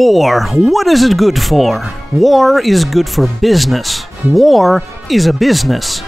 War. What is it good for? War is good for business. War is a business.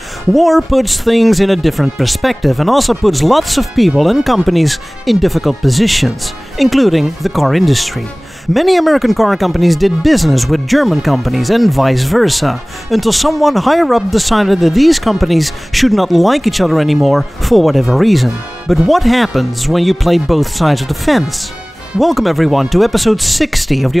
War puts things in a different perspective and also puts lots of people and companies in difficult positions, including the car industry. Many American car companies did business with German companies and vice versa, until someone higher up decided that these companies should not like each other anymore for whatever reason. But what happens when you play both sides of the fence? Welcome everyone to episode 60 of the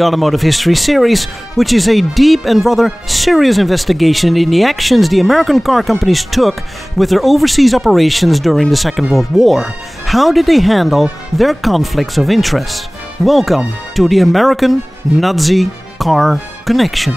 Automotive History series, which is a deep and rather serious investigation in the actions the American car companies took with their overseas operations during the Second World War. How did they handle their conflicts of interest? Welcome to the American Nazi Car Connection.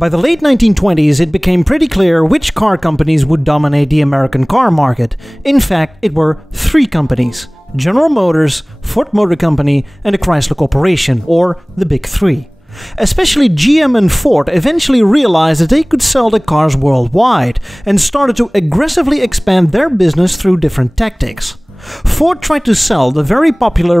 By the late 1920s, it became pretty clear which car companies would dominate the American car market. In fact, it were three companies General Motors, Ford Motor Company, and the Chrysler Corporation, or the Big Three. Especially GM and Ford eventually realized that they could sell the cars worldwide and started to aggressively expand their business through different tactics. Ford tried to sell the very popular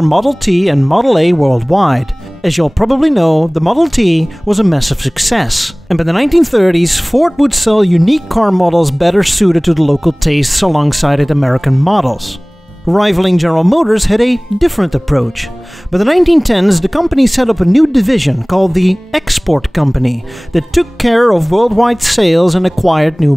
Model T and Model A worldwide. As you'll probably know, the Model T was a massive success, and by the 1930s, Ford would sell unique car models better suited to the local tastes alongside its American models. Rivaling General Motors had a different approach. By the 1910s, the company set up a new division called the Export Company that took care of worldwide sales and acquired new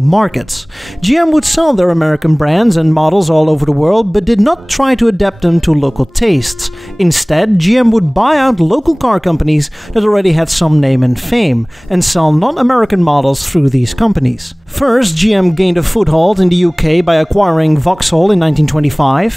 markets. GM would sell their American brands and models all over the world, but did not try to adapt them to local tastes. Instead, GM would buy out local car companies that already had some name and fame, and sell non American models through these companies. First, GM gained a foothold in the UK by acquiring Vauxhall in 1925.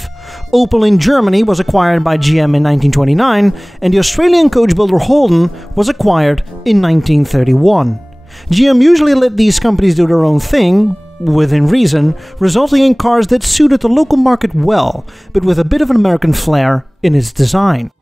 Opel in Germany was acquired by GM in 1929, and the Australian coach builder Holden was acquired in 1931. GM usually let these companies do their own thing, within reason, resulting in cars that suited the local market well, but with a bit of an American flair in its design.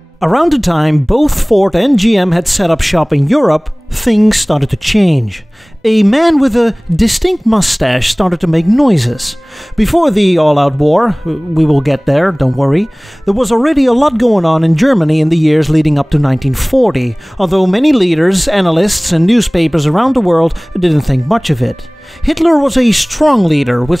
Around the time both Ford and GM had set up shop in Europe, things started to change. A man with a distinct mustache started to make noises. Before the all out war, we will get there, don't worry, there was already a lot going on in Germany in the years leading up to 1940, although many leaders, analysts, and newspapers around the world didn't think much of it. Hitler was a strong leader with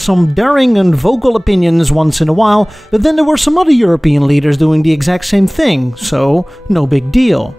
some daring and vocal opinions once in a while, but then there were some other European leaders doing the exact same thing, so no big deal.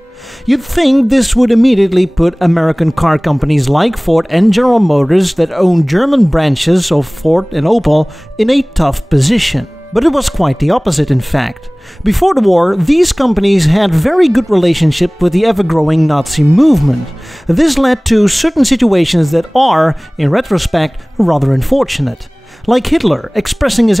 You'd think this would immediately put American car companies like Ford and General Motors that own German branches of Ford and Opel in a tough position. But it was quite the opposite, in fact. Before the war, these companies had very good relationship with the ever-growing Nazi movement. This led to certain situations that are, in retrospect, rather unfortunate. Like Hitler expressing his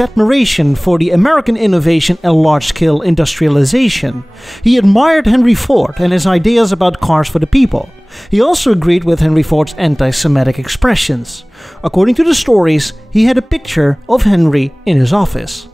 admiration for the American innovation and large-scale industrialization. He admired Henry Ford and his ideas about cars for the people. He also agreed with Henry Ford's anti-Semitic expressions. According to the stories, he had a picture of Henry in his office.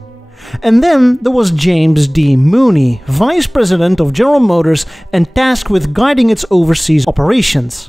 And then there was James D. Mooney, Vice President of General Motors and tasked with guiding its overseas operations.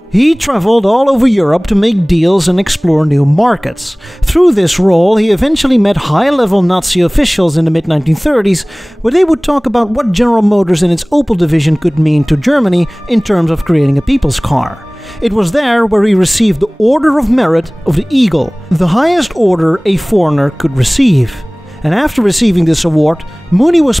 He traveled all over Europe to make deals and explore new markets. Through this role, he eventually met high level Nazi officials in the mid 1930s, where they would talk about what General Motors and its Opel division could mean to Germany in terms of creating a people's car. It was there where he received the Order of Merit of the Eagle, the highest order a foreigner could receive and after receiving this award, Mooney was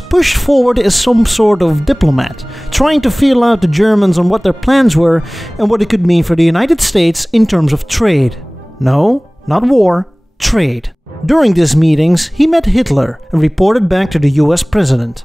pushed forward as some sort of diplomat, trying to feel out the Germans on what their plans were and what it could mean for the United States in terms of trade. No, not war, trade. During these meetings, he met Hitler and reported back to the US president.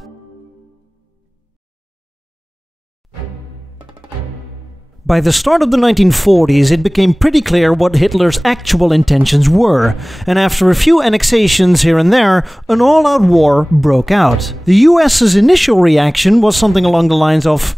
By the start of the 1940s, it became pretty clear what Hitler's actual intentions were, and after a few annexations here and there, an all out war broke out. The US's initial reaction was something along the lines of,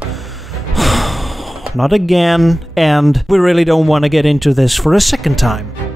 Not again, and we really don't want to get into this for a second time.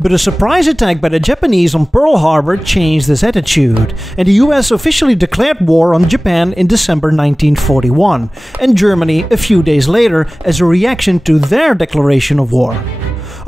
But a surprise attack by the Japanese on Pearl Harbor changed this attitude, and the US officially declared war on Japan in December 1941, and Germany a few days later as a reaction to their declaration of war.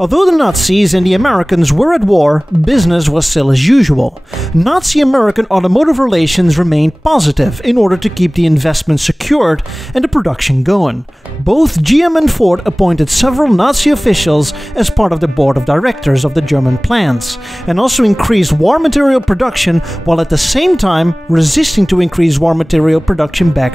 Although the Nazis and the Americans were at war, business was still as usual. Nazi American automotive relations remained positive in order to keep the investment secured and the production going. Both GM and Ford appointed several Nazi officials as part of the board of directors of the German plants, and also increased war material production while at the same time resisting to increase war material production back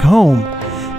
home.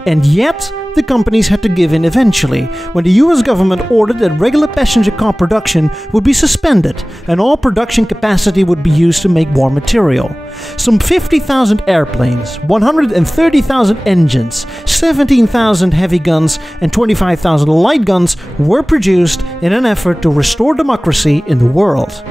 And yet, the companies had to give in eventually, when the US government ordered that regular passenger car production would be suspended and all production capacity would be used to make war material. Some 50,000 airplanes, 130,000 engines, 17,000 heavy guns, and 25,000 light guns were produced in an effort to restore democracy in the world.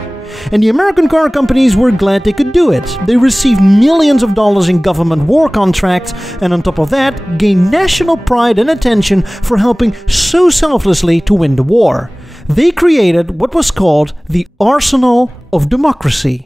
And the American car companies were glad they could do it. They received millions of dollars in government war contracts, and on top of that, gained national pride and attention for helping so selflessly to win the war. They created what was called the Arsenal of Democracy.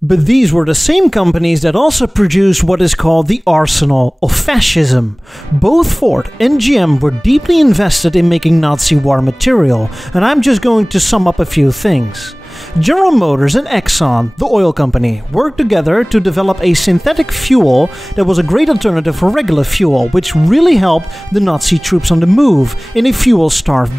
But these were the same companies that also produced what is called the arsenal of fascism. Both Ford and GM were deeply invested in making Nazi war material, and I'm just going to sum up a few things. General Motors and Exxon, the oil company, worked together to develop a synthetic fuel that was a great alternative for regular fuel, which really helped the Nazi troops on the move in a fuel starved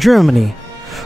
Germany.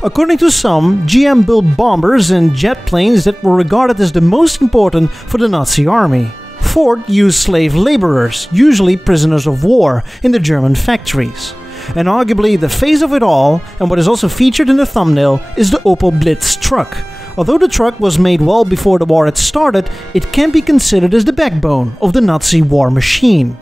According to some, GM built bombers and jet planes that were regarded as the most important for the Nazi army. Ford used slave laborers, usually prisoners of war, in the German factories. And arguably the face of it all, and what is also featured in the thumbnail, is the Opel Blitz truck. Although the truck was made well before the war had started, it can be considered as the backbone of the Nazi war machine.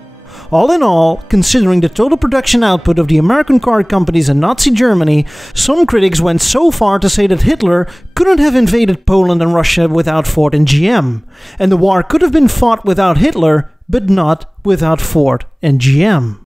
All in all, considering the total production output of the American car companies in Nazi Germany, some critics went so far to say that Hitler couldn't have invaded Poland and Russia without Ford and GM, and the war could have been fought without Hitler, but not without Ford and GM.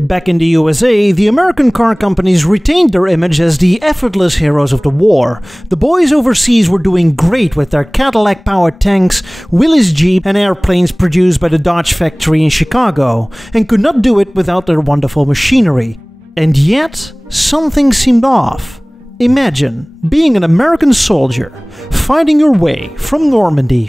Back in the USA, the American car companies retained their image as the effortless heroes of the war. The boys overseas were doing great with their Cadillac powered tanks, Willys Jeep, and airplanes produced by the Dodge factory in Chicago, and could not do it without their wonderful machinery. And yet, something seemed off. Imagine being an American soldier, fighting your way from Normandy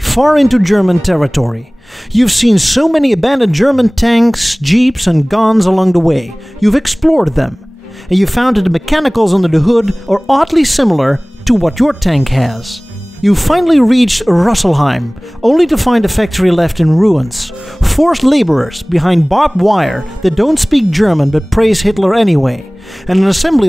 far into German territory. You've seen so many abandoned German tanks, jeeps, and guns along the way. You've explored them, and you found that the mechanicals under the hood are oddly similar to what your tank has. You finally reach Rüsselsheim, only to find the factory left in ruins. Forced laborers behind barbed wire that don't speak German but praise Hitler anyway. And an assembly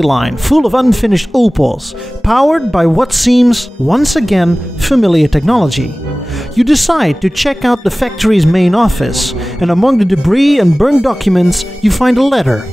line full of unfinished Opels, powered by what seems, once again, familiar technology. You decide to check out the factory's main office, and among the debris and burned documents, you find a letter.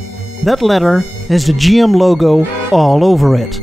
That letter has the GM logo all over it.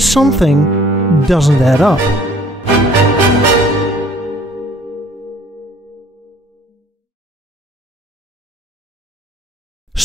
Something doesn't add up.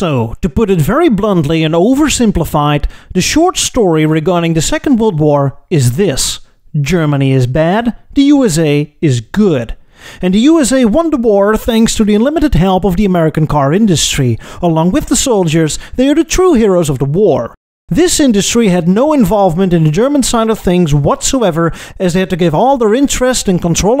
So, to put it very bluntly and oversimplified, the short story regarding the Second World War is this Germany is bad, the USA is good. And the USA won the war thanks to the unlimited help of the American car industry. Along with the soldiers, they are the true heroes of the war. This industry had no involvement in the German side of things whatsoever, as they had to give all their interest and control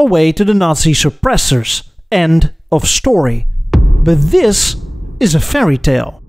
away to the Nazi suppressors. End of story. But this is a fairy tale.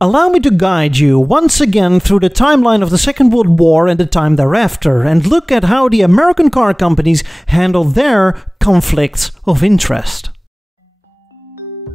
Allow me to guide you once again through the timeline of the Second World War and the time thereafter, and look at how the American car companies handle their conflicts of interest.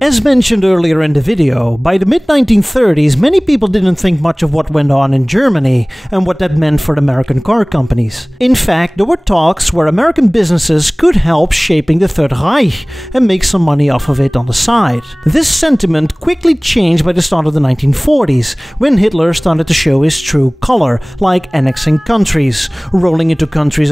As mentioned earlier in the video, by the mid-1930s many people didn't think much of what went on in Germany and what that meant for American car companies. In fact, there were talks where American businesses could help shaping the Third Reich and make some money off of it on the side. This sentiment quickly changed by the start of the 1940s, when Hitler started to show his true color, like annexing countries, rolling into countries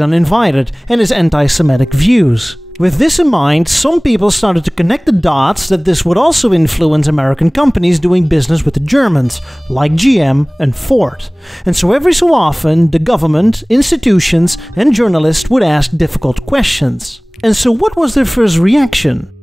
uninvited, and his anti-Semitic views. With this in mind, some people started to connect the dots that this would also influence American companies doing business with the Germans, like GM and Ford. And so every so often, the government, institutions, and journalists would ask difficult questions. And so what was their first reaction?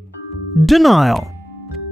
Denial.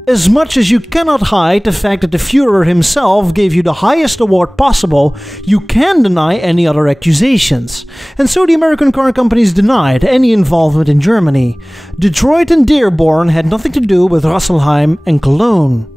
As much as you cannot hide the fact that the Fuhrer himself gave you the highest award possible, you can deny any other accusations. And so the American car companies denied any involvement in Germany. Detroit and Dearborn had nothing to do with Rüsselsheim and Cologne.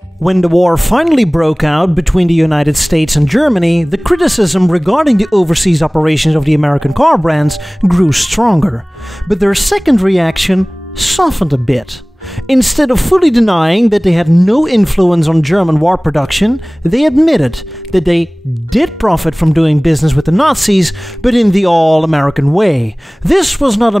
When the war finally broke out between the United States and Germany, the criticism regarding the overseas operations of the American car brands grew stronger. But their second reaction softened a bit. Instead of fully denying that they had no influence on German war production, they admitted that they did profit from doing business with the Nazis, but in the all American way. This was not a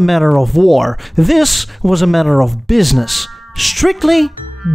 matter of war, this was a matter of business. Strictly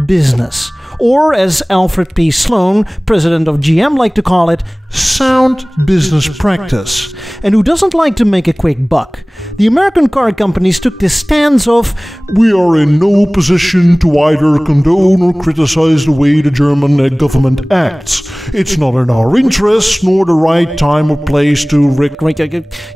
business or as Alfred P. Sloan, president of GM, liked to call it, sound business practice. And who doesn't like to make a quick buck? The American car companies took this stance of, We are in no position to either condone or criticize the way the German uh, government acts. It's not in our interest nor the right time or place to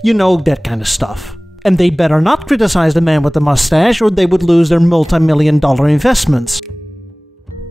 you know, that kind of stuff. And they'd better not criticize the man with the mustache or they would lose their multi million dollar investments.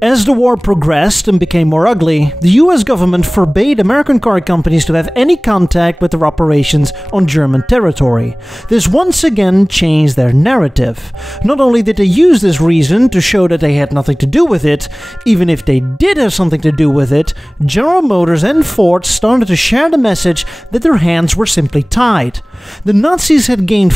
As the war progressed and became more ugly, the US government forbade American car companies to have any contact with their operations on German territory. This once again changed their narrative. Not only did they use this reason to show that they had nothing to do with it, even if they did have something to do with it, General Motors and Ford started to share the message that their hands were simply tied. The Nazis had gained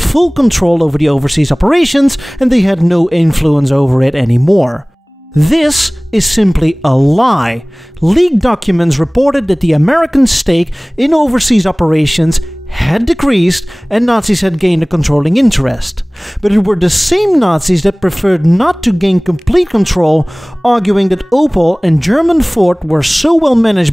full control over the overseas operations and they had no influence over it anymore. This is simply a lie. Leaked documents reported that the American stake in overseas operations had decreased and Nazis had gained a controlling interest. But it were the same Nazis that preferred not to gain complete control, arguing that Opel and German Ford were so well managed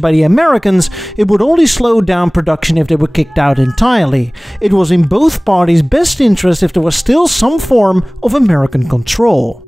by the Americans it would only slow down production if they were kicked out entirely. It was in both parties' best interest if there was still some form of American control.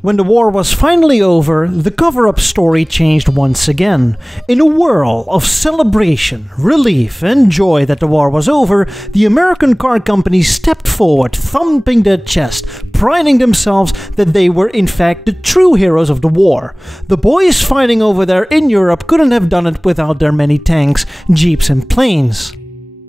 When the war was finally over, the cover up story changed once again. In a whirl of celebration, relief, and joy that the war was over, the American car companies stepped forward, thumping their chest, priding themselves that they were in fact the true heroes of the war. The boys fighting over there in Europe couldn't have done it without their many tanks, jeeps, and planes.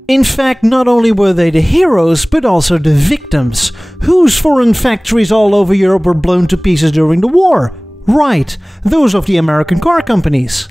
In fact, not only were they the heroes, but also the victims. Whose foreign factories all over Europe were blown to pieces during the war? Right, those of the American car companies.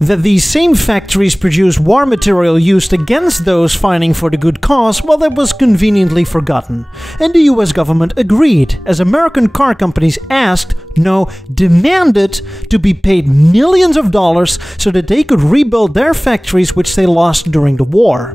That these same factories produced war material used against those fighting for the good cause, well, that was conveniently forgotten. And the US government agreed, as American car companies asked, no, demanded, to be paid millions of dollars so that they could rebuild their factories which they lost during the war.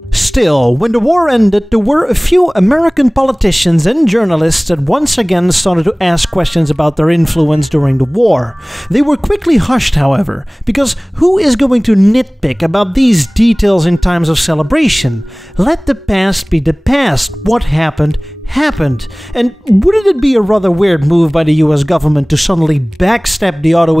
Still, when the war ended, there were a few American politicians and journalists that once again started to ask questions about their influence during the war. They were quickly hushed, however, because who is going to nitpick about these details in times of celebration? Let the past be the past. What happened happened. And wouldn't it be a rather weird move by the US government to suddenly backstab the auto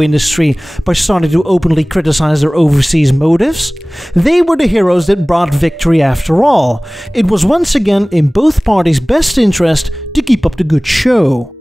industry by starting to openly criticize their overseas motives? They were the heroes that brought victory after all. It was once again in both parties' best interest to keep up the good show.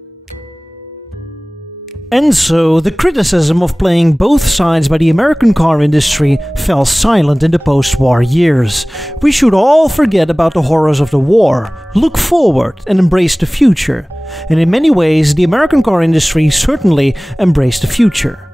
And so, the criticism of playing both sides by the American car industry fell silent in the post war years. We should all forget about the horrors of the war, look forward, and embrace the future. And in many ways, the American car industry certainly embraced the future.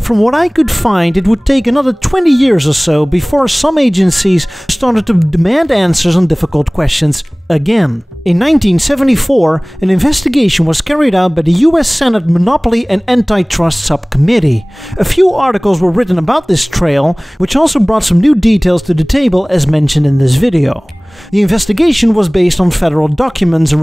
From what I could find, it would take another 20 years or so before some agencies started to demand answers on difficult questions again. In 1974, an investigation was carried out by the US Senate Monopoly and Antitrust Subcommittee. A few articles were written about this trail, which also brought some new details to the table as mentioned in this video. The investigation was based on federal documents and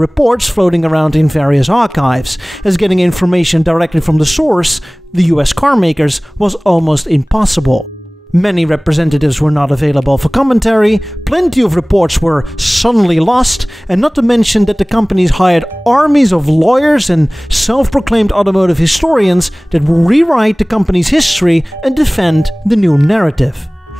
reports floating around in various archives, as getting information directly from the source, the US carmakers, was almost impossible. Many representatives were not available for commentary, plenty of reports were suddenly lost, and not to mention that the companies hired armies of lawyers and self proclaimed automotive historians that would rewrite the company's history and defend the new narrative.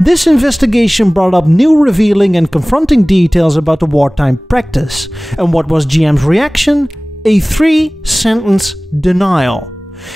This investigation brought up new revealing and confronting details about the wartime practice. And what was GM's reaction? a three sentence denial.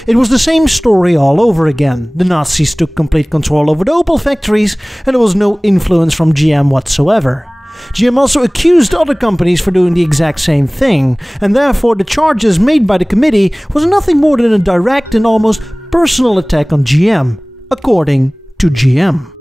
It was the same story all over again. The Nazis took complete control over the Opel factories, and there was no influence from GM whatsoever. GM also accused other companies for doing the exact same thing, and therefore the charges made by the committee was nothing more than a direct and almost personal attack on GM, according to GM.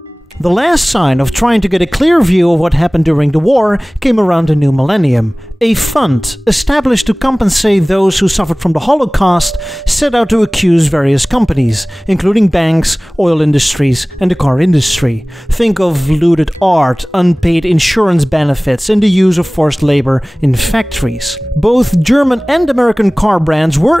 The last sign of trying to get a clear view of what happened during the war came around the new millennium. A fund, established to compensate those who suffered from the Holocaust, set out to accuse various companies, including banks, oil industries, and the car industry. Think of looted art, unpaid insurance benefits, and the use of forced labor in factories. Both German and American car brands were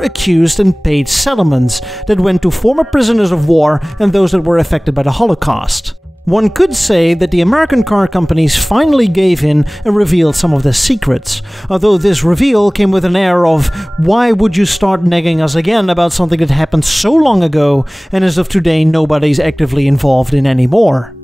accused and paid settlements that went to former prisoners of war and those that were affected by the Holocaust. One could say that the American car companies finally gave in and revealed some of their secrets, although this reveal came with an air of why would you start nagging us again about something that happened so long ago and as of today nobody's actively involved in anymore.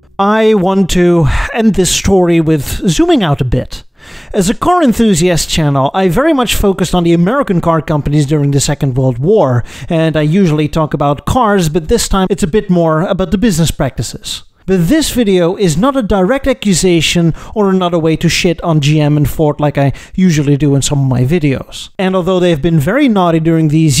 I want to end this story with zooming out a bit. As a car enthusiast channel, I very much focused on the American car companies during the Second World War, and I usually talk about cars, but this time it's a bit more about the business practices. But this video is not a direct accusation or another way to shit on GM and Ford like I usually do in some of my videos. And although they've been very naughty during these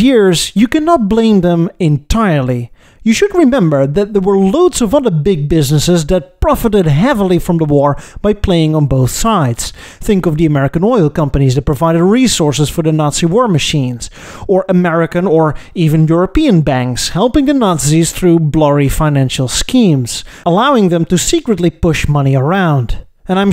years, you cannot blame them entirely. You should remember that there were loads of other big businesses that profited heavily from the war by playing on both sides. Think of the American oil companies that provided resources for the Nazi war machines, or American or even European banks helping the Nazis through blurry financial schemes, allowing them to secretly push money around. And I'm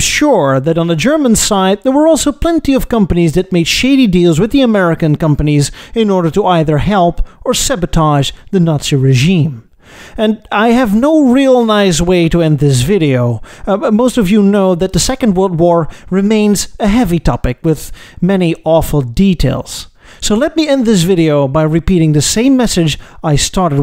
sure that on the German side, there were also plenty of companies that made shady deals with the American companies in order to either help or sabotage the Nazi regime. And I have no real nice way to end this video. Uh, most of you know that the Second World War remains a heavy topic with many awful details. So let me end this video by repeating the same message I started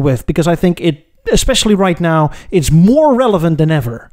with because I think it, especially right now, it's more relevant than ever.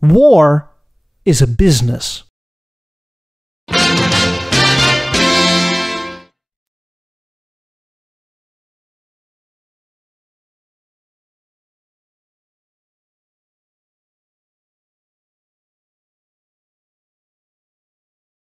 War is a business.